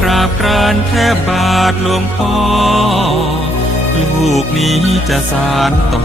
กราบกรานแทบบาทหลวงพ่อ ลูกนี้จะสารต่อ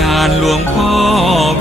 งานหลวงพ่อ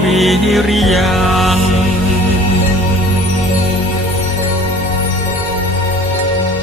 วิริยัง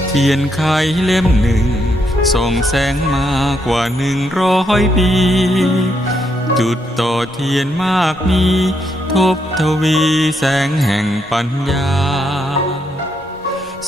เทียนไขเล่มหนึ่งส่องแสงมากว่าหนึ่งร้อยปี จุดต่อเทียนมากมี ทบทวีแสงแห่งปัญญา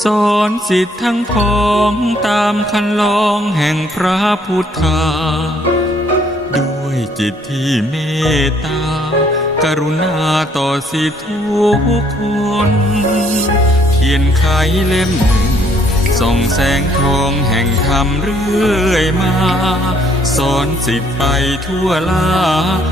สอนสิทธิ์ทั้งพ้องตามคันลองแห่งพระพุทธา ด้วยจิตที่เมตตา กรุณาต่อสิทธิทุกคนเทียนไขเล่มหนึ่งส่องแสงทองแห่งธรรมเรื่อยมา สอนสิทธิ์ไปทั่วลา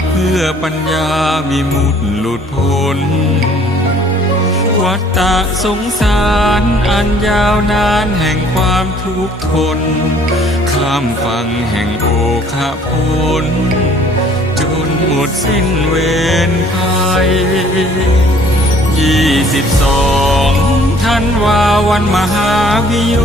เพื่อปัญญามีมุดหลุดพ้น วัฏฏะสงสารอันยาวนานแห่งความทุกข์ทน ข้ามฝั่งแห่งโอคะพลจนหมดสิ้นเวรภัยยี่สิบสองท่านว่าวันมหาวิโย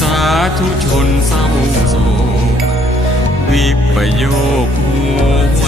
สาธุชนเศร้าโศกวิปโยคหัว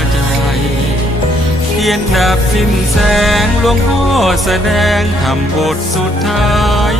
ยนดับสิ้นแสงหลวงพ่อแสดงทำบทสุดท้าย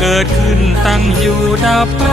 เกิดขึ้นตั้งอยู่ดับไป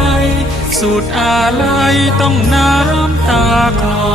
สุดอาลัยต้องน้ำตาคลอ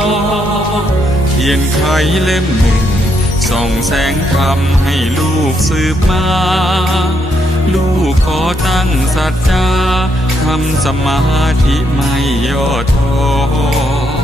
เทียนไขเล่มหนึ่ง ส่องแสงธรรมให้ลูกสืบมา ลูกขอตั้งสัจจาทำสมาธิไม่ย่อท้อ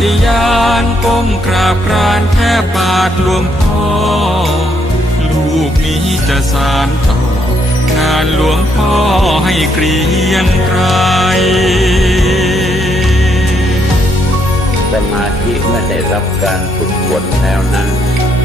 ฏิญาณก้มกราบกรานแทบบาทหลวงพ่อ ลูกนี้จะสานต่องานหลวงพ่อให้เกรียงไกรสมาธิเมื่อได้รับการฝึกฝนแล้วนั้น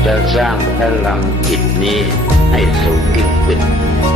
จะสร้างพลังจิตนี้ให้สูงยิ่งขึ้น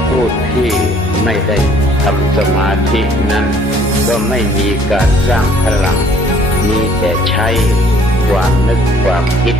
ผู้ที่ไม่ได้ทำสมาธินั้น ก็ไม่มีการสร้างพลัง มีแต่ใช้ความนึกความคิด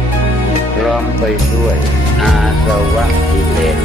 พร้อมไปด้วย อาสวะกิเลส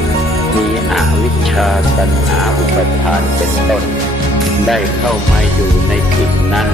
มีอวิชชาตัณหาอุปทานเป็นต้น ได้เข้ามาอยู่ในจิตนั้น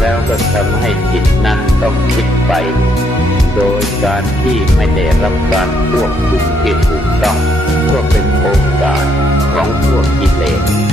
แล้วก็ทำให้จิตนั้นต้องคิดไป โดยการที่ไม่ได้รับการควบคุมที่ถูกต้องก็เป็นโอกาสของพวกกิเลส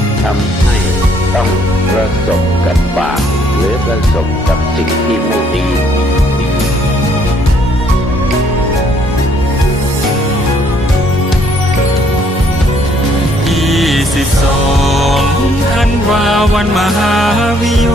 ว่าวันมหาวิโย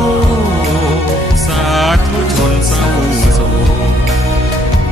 สาธุชนเศร้าโศก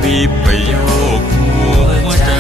วิปโยคหัวใจ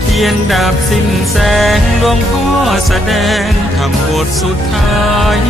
เทียนดับสิ้นแสงหลวงพ่อแสดงทำบทสุดท้าย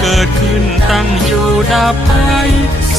เกิดขึ้นตั้งอยู่ดับไป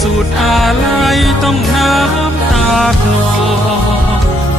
สุดอาลัยต้องน้ำตาคลอ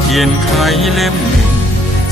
เทียนไขเล่มหนึ่ง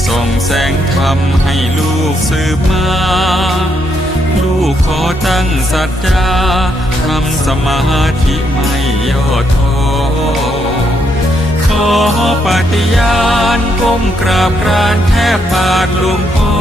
ส่องแสงธรรมให้ลูกสืบมา อตั้งสัจจาทำสมาธิไม่ย่อท้อขอปฏิญาณก้มกราบกรานแทบบาทหลวงพ่อ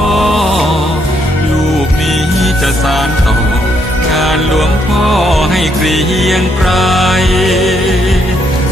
ลูกนี้จะสานต่องานหลวงพ่อให้เกรียงไกร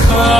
ขอ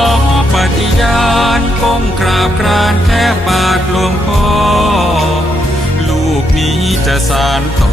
ปฏิญาณก้มกราบกรานแทบบาทหลวงพ่อ นี้จะสานต่อ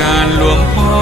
งานหลวงพ่อ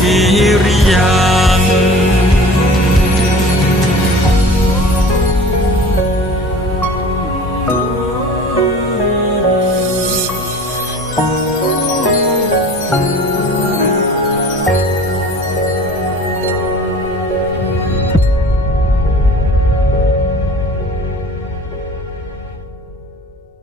พิริยัง